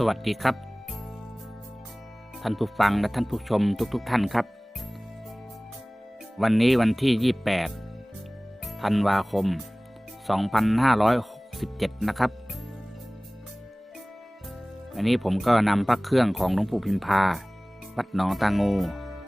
สวัสดีครับ ท่านผู้ฟังและท่านผู้ชมทุกๆทท่านครับ วันนี้วันที่ 28 ธันวาคม 2567 นะครับอันนี้ผมก็นำพระเครื่องของหลวงปู่พิมพา วัดหนองตางู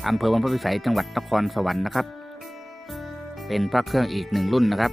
อำเภอบรรพตวิสัยจังหวัดนครสวรรค์นะครับ เป็นพระเครื่องอีกหนึ่งรุ่นนะครับ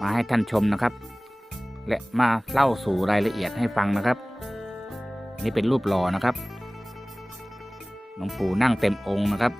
มาให้ท่านชมนะครับ และมาเล่าสู่รายละเอียดให้ฟังนะครับ นี่เป็นรูปหล่อนะครับหลวงปู่นั่งเต็มองค์นะครับ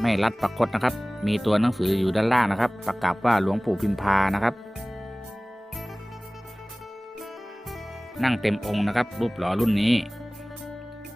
ไม่รัดประคตนะครับ มีตัวหนังสืออยู่ด้านล่างนะครับ ประกาศว่าหลวงปู่พิมพานะครับ นั่งเต็มองค์นะครับ รูปหล่อรุ่นนี้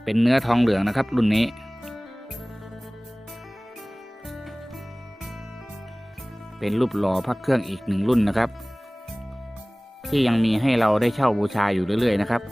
เป็นเนื้อทองเหลืองนะครับ รุ่นนี้ เป็นรูปหล่อพระเครื่องอีกหนึ่งรุ่นนะครับ ที่ยังมีให้เราได้เช่าบูชาอยู่เรื่อย ๆ นะครับ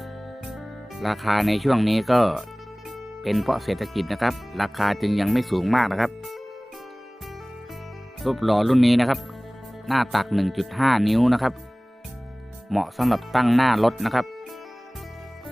ราคาในช่วงนี้ก็เป็นเพราะเศรษฐกิจนะครับ ราคาจึงยังไม่สูงมากนะครับ รูปหล่อรุ่นนี้นะครับ หน้าตัก 1.5 นิ้วนะครับ เหมาะสำหรับตั้งหน้ารถนะครับ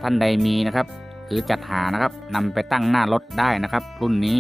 ท่านใดมีนะครับ หรือจัดหานะครับนำไปตั้งหน้ารถได้นะครับ รุ่นนี้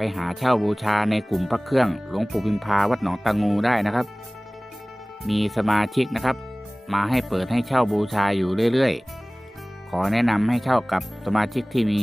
ไปหาเช่าบูชาในกลุ่มพระเครื่องหลวงปู่พิมพาวัดหนองตางูได้นะครับ มีสมาชิกนะครับ มาให้เปิดให้เช่าบูชาอยู่เรื่อยๆ ขอแนะนำให้เช่ากับสมาชิกที่มี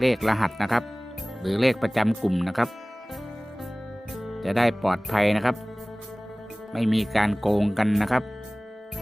เลขรหัสนะครับ หรือเลขประจำกลุ่มนะครับ จะได้ปลอดภัยนะครับ ไม่มีการโกงกันนะครับ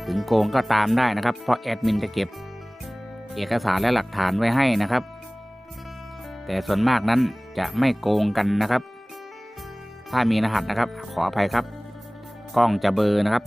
ถึงโกงก็ตามได้นะครับ เพราะแอดมินจะเก็บ เอกสารและหลักฐานไว้ให้นะครับ แต่ส่วนมากนั้นจะไม่โกงกันนะครับ ถ้ามีรหัสนะครับ ขออภัยครับ กล้องจะเบลอนะครับ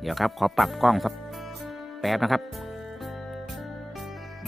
เดี๋ยวครับ ขอปรับกล้องสักแป๊บนะครับ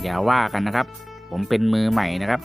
อย่าว่ากันนะครับ ผมเป็นมือใหม่นะครับ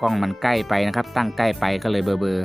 กล้องมันใกล้ไปนะครับ ตั้งใกล้ไปก็เลยเบลอเบลอ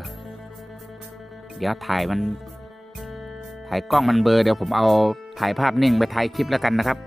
เดี๋ยวถ่ายมัน ถ่ายกล้องมันเบลอเดี๋ยวผมเอาถ่ายภาพนิ่งไปถ่ายคลิปแล้วกันนะครับ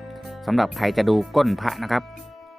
สำหรับใครจะดูก้นพระนะครับ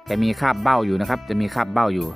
จะมีคราบเบ้าอยู่นะครับ จะมีคราบเบ้าอยู่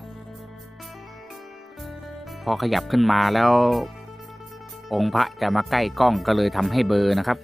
พอขยับขึ้นมาแล้ว องค์พระจะมาใกล้กล้องก็เลยทำให้เบอร์นะครับ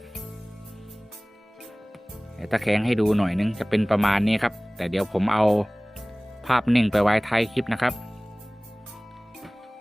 เดี๋ยวตะแคงให้ดูหน่อยนึงจะเป็นประมาณนี้ครับ แต่เดี๋ยวผมเอาภาพนิ่งไปไว้ท้ายคลิปนะครับ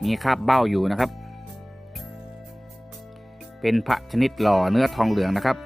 มีคราบเบ้าอยู่นะครับ เป็นพระชนิดหล่อเนื้อทองเหลืองนะครับ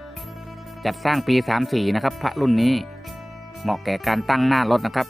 จัดสร้างปี 34 นะครับ พระรุ่นนี้ เหมาะแก่การตั้งหน้ารถนะครับ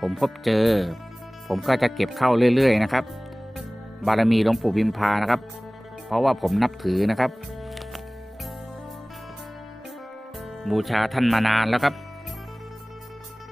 ผมพบเจอ ผมก็จะเก็บเข้าเรื่อย ๆ นะครับ บารมีหลวงปู่พิมพานะครับ เพราะว่าผมนับถือนะครับ บูชาท่านมานานแล้วครับ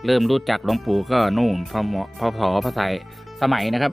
เริ่มรู้จักหลวงปู่ก็นู่นพอหมอพอพอพระใสสมัยนะครับ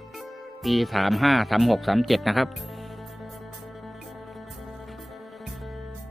ปีสามห้าสามหกสามเจ็ดนะครับ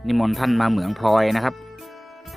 นิมนต์ท่านมาเหมืองพลอยนะครับ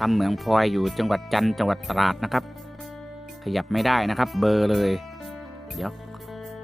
ทำเหมืองพลอยอยู่จังหวัดจันทร์จังหวัดตราดนะครับ ขยับไม่ได้นะครับ เบอร์เลย เดี๋ยว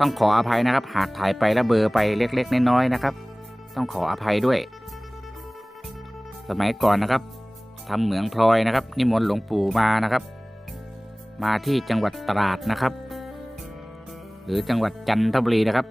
ต้องขออภัยนะครับ หากถ่ายไปแล้วเบอร์ไปเล็ก ๆ น้อยๆนะครับ ต้องขออภัยด้วย สมัยก่อนนะครับทำเหมืองพลอยนะครับ นิมนต์หลวงปู่มานะครับ มาที่จังหวัดตราดนะครับ หรือจังหวัดจันทบุรีนะครับ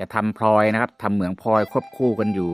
จะทำพลอยนะครับทำเหมืองพลอยควบคู่กันอยู่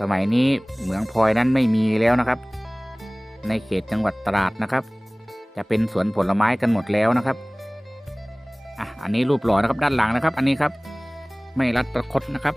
สมัยนี้เหมืองพลอยนั้นไม่มีแล้วนะครับ ในเขตจังหวัดตราดนะครับ จะเป็นสวนผลไม้กันหมดแล้วนะครับอะอันนี้รูปหล่อนะครับด้านหลังนะครับ อันนี้ครับ ไม่รัดประคตนะครับ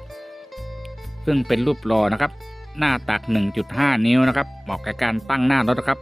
ซึ่งเป็นรูปหล่อนะครับ หน้าตัก 1.5 นิ้วนะครับเหมาะกับการตั้งหน้ารถนะครับ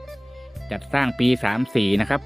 จัดสร้างปี 34 นะครับ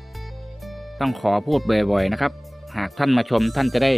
ต้องขอพูดบ่อยๆนะครับ หากท่านมาชมท่านจะได้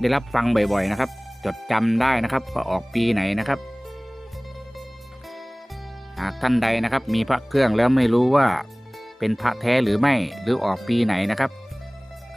ได้รับฟังบ่อยๆนะครับ จดจำได้นะครับว่าออกปีไหนนะครับ หากท่านใดนะครับ มีพระเครื่องแล้วไม่รู้ว่าเป็นพระแท้หรือไม่หรือออกปีไหนนะครับ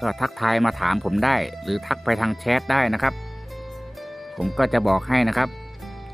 ก็ทักทายมาถามผมได้ หรือทักไปทางแชทได้นะครับ ผมก็จะบอกให้นะครับ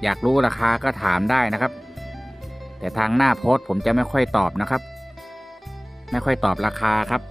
อยากรู้ราคาก็ถามได้นะครับ แต่ทางหน้าโพสต์ผมจะไม่ค่อยตอบนะครับ ไม่ค่อยตอบราคาครับ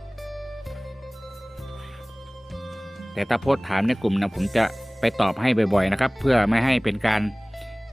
แต่ถ้าโพสต์ถามในกลุ่มนะผมจะไปตอบให้บ่อย ๆ นะครับ เพื่อไม่ให้เป็นการ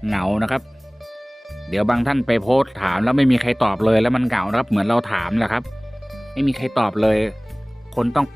เหงานะครับ เดี๋ยวบางท่านไปโพสถามแล้วไม่มีใครตอบเลย แล้วมันเหงานะครับ เหมือนเราถามแหละครับ ไม่มีใครตอบเลย คนต้อง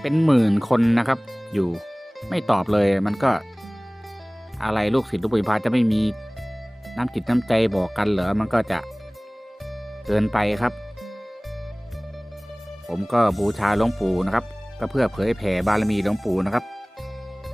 เป็นหมื่นคนนะครับ อยู่ไม่ตอบเลยมันก็ อะไรลูกศิษย์ลูกปุยพาจะไม่มีน้ำจิตน้ำใจบอกกันเหรอมันก็จะเกินไปครับ ผมก็บูชาหลวงปู่นะครับ ก็เพื่อเผยแผ่บารมีหลวงปู่นะครับ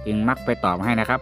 จึงมักไปตอบให้นะครับ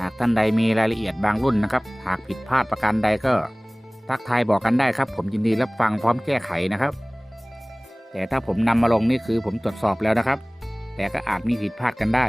หากท่านใดมีรายละเอียดบางรุ่นนะครับ หากผิดพลาดประการใดก็ ทักทายบอกกันได้ครับ ผมยินดีรับฟังพร้อมแก้ไขนะครับ แต่ถ้าผมนำมาลงนี่คือผมตรวจสอบแล้วนะครับ แต่ก็อาจมีผิดพลาดกันได้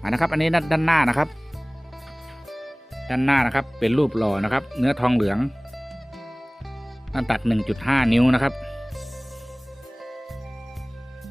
อ่านะครับ อันนี้ด้านด้านหน้านะครับ ด้านหน้านะครับ เป็นรูปหล่อนะครับ เนื้อทองเหลืองน้ำตัก 1.5 นิ้วนะครับ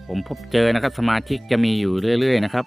ผมพบเจอนะครับ สมาชิกจะมีอยู่เรื่อย ๆ นะครับ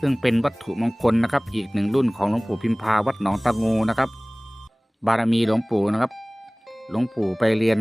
ซึ่งเป็นวัตถุมงคลนะครับ อีกหนึ่งรุ่นของหลวงปู่พิมพาวัดหนองตะงูนะครับ บารมีหลวงปู่นะครับ หลวงปู่ไปเรียน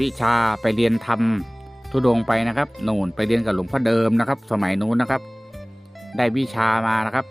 วิชาไปเรียนทำทุดงไปนะครับโน่นไปเรียนกับหลวงพ่อเดิมนะครับ สมัยนู้นนะครับ ได้วิชามานะครับ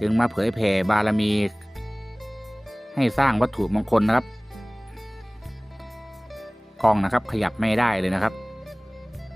จึงมาเผยแผ่บารมี ให้สร้างวัตถุมงคลนะครับกล้องนะครับขยับไม่ได้เลยนะครับ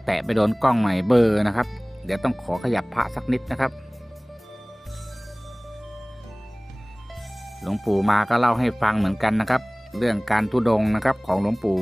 แตะไปโดนกล้องใหม่เบอร์นะครับ เดี๋ยวต้องขอขยับพระสักนิดนะครับ หลวงปู่มาก็เล่าให้ฟังเหมือนกันนะครับ เรื่องการทุดงนะครับของหลวงปู่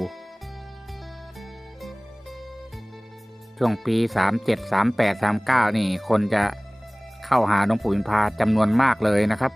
ช่วงปีสามเจ็ดสามแปดสามเก้านี่คนจะเข้าหาหลวงปู่อินพาจำนวนมากเลยนะครับ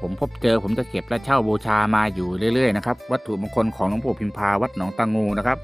ผมพบเจอผมจะเก็บและเช่าบูชามาอยู่เรื่อยๆนะครับ วัตถุมงคลของหลวงปู่พิมพาวัดหนองตางูนะครับ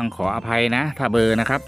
ต้องขออภัยนะถ้าเบอร์นะครับ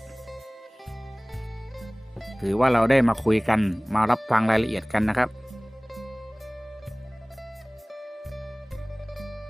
ถือว่าเราได้มาคุยกันมารับฟังรายละเอียดกันนะครับ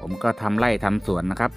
ผมก็ทำไร่ทำสวนนะครับ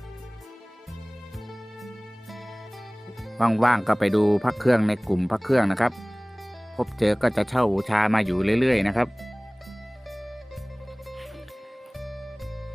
ว่างๆก็ไปดูพักเครื่องในกลุ่มพักเครื่องนะครับ พบเจอก็จะเช่าบูชามาอยู่เรื่อย ๆ นะครับ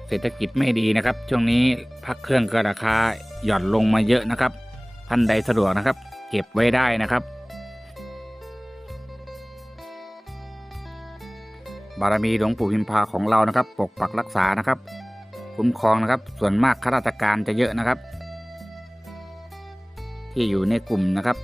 เศรษฐกิจไม่ดีนะครับ ช่วงนี้พักเครื่องก็ราคา หย่อนลงมาเยอะนะครับท่านใดสะดวกนะครับ เก็บไว้ได้นะครับ บารมีหลวงปู่พิมพาของเรานะครับ ปกปักรักษานะครับคุ้มครองนะครับ ส่วนมากข้าราชการจะเยอะนะครับ ที่อยู่ในกลุ่มนะครับ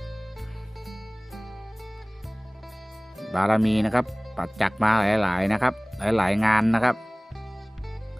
บารมีนะครับ ปัจจักมาหลาย ๆ นะครับ หลาย ๆ งานนะครับ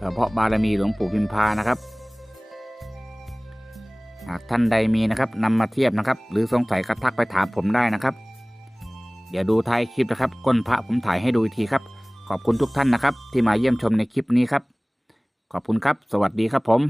ก็เพราะบารมีหลวงปู่พิมพานะครับากท่านใดมีนะครับนำมาเทียบนะครับ หรือสงสัยก็ทักไปถามผมได้นะครับ เดี๋ยวดูท้ายคลิปนะครับ ก้นพระผมถ่ายให้ดูอีกทีครับ ขอบคุณทุกท่านนะครับ ที่มาเยี่ยมชมในคลิปนี้ครับ ขอบคุณครับ สวัสดีครับผม